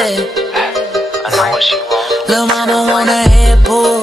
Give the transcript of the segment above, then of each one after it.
Little I know what she want. Lil' mama want a head pull,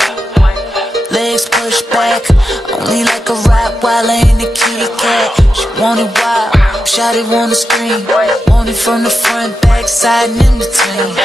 legs push back. Only like a Rottweiler in a kitty cat. She want it wild, shot it on the scream. Want it from the front, back, side, and in between.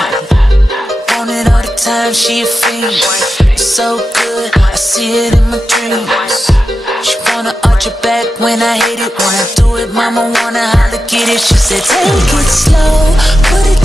Want it all the time, she a fiend. So good, I see it in my dreams. She wanna arch her back when I hit it. When I do it, mama wanna holler, get it. She said, take it slow, put it.